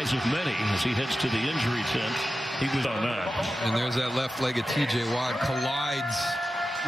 eyes of many as he heads to the injury tent. He was on that. And there's that left leg of TJ Watt collides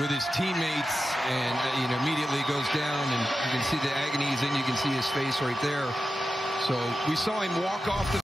with his teammates and uh, you know immediately goes down and you can see the agony he's in. You can see his face right there. So we saw him walk off the